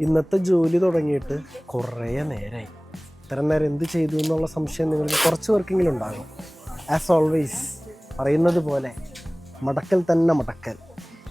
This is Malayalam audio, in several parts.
ഇന്നത്തെ ജോലി തുടങ്ങിയിട്ട് കുറേ നേരമായി ഇത്രയും നേരം എന്ത് ചെയ്തു എന്നുള്ള സംശയം നിങ്ങൾക്ക് കുറച്ച് പേർക്കെങ്കിലും ഉണ്ടാകും. ആസ് ഓൾവേസ് പറയുന്നത് പോലെ മടക്കൽ തന്നെ മടക്കൽ.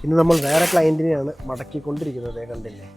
ഇന്ന് നമ്മൾ വേറെ ക്ലയന്റിനെയാണ് മടക്കിക്കൊണ്ടിരിക്കുന്നത് കണ്ടില്ലേ?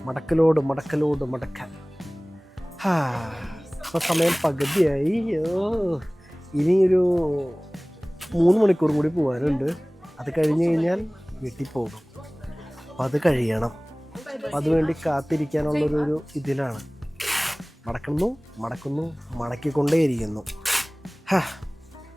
മടക്കലോട് മടക്കലോട് മടക്കൽ. ഹാ ഇപ്പോൾ സമയം പകുതിയായി. ഇനിയൊരു മൂന്ന് മണിക്കൂർ കൂടി പോകാനുണ്ട് അത് കഴിഞ്ഞ് കഴിഞ്ഞാൽ വീട്ടിൽ പോകും. അപ്പം അത് കഴിയണം. അതുവേണ്ടി കാത്തിരിക്കാനുള്ളൊരു ഇതിലാണ്. മടക്കുന്നു മടക്കുന്നു മടക്കിക്കൊണ്ടേയിരിക്കുന്നു. ഹാ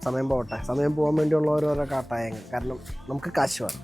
സമയം പോകട്ടെ. സമയം പോകാൻ വേണ്ടിയുള്ള ഓരോരോ കാട്ടായങ്ങൾ. കാരണം നമുക്ക് കാശ് വേണം.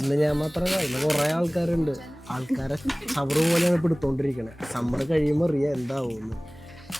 ഇന്ന് ഞാൻ മാത്രമല്ല ഇന്ന് കുറേ ആൾക്കാരുണ്ട്. ആൾക്കാരെ സവറ് പോലെയാണ് ഇപ്പോൾ എടുത്തോണ്ടിരിക്കണേ. സമ്മർ കഴിയുമ്പോൾ റിയ എന്താവുമെന്ന്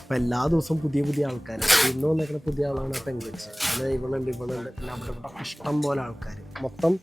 അപ്പം എല്ലാ ദിവസവും പുതിയ പുതിയ ആൾക്കാർ ഇന്ന് വന്നേക്കുന്ന പുതിയ ആളാണ് പെങ്കുവെച്ച് അത് ഇവളുണ്ട് ഇവളുണ്ട്. പിന്നെ അവിടെ ഇവിടെ ഇഷ്ടം പോലെ ആൾക്കാർ മൊത്തം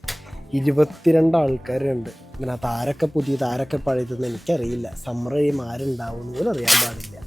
ഇരുപത്തിരണ്ട് ആൾക്കാരുണ്ട്. ഇങ്ങനെ ആരൊക്കെ പുതിയത് ആരൊക്കെ പഴയതെന്ന് എനിക്കറിയില്ല. സമ്മർ കഴിയുമ്പോൾ ആരുണ്ടാവും പോലും അറിയാൻ പാടില്ല.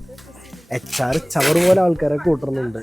എച്ച് ആർ ചവർ പോലെ ആൾക്കാരെ കൂട്ടുന്നുണ്ട്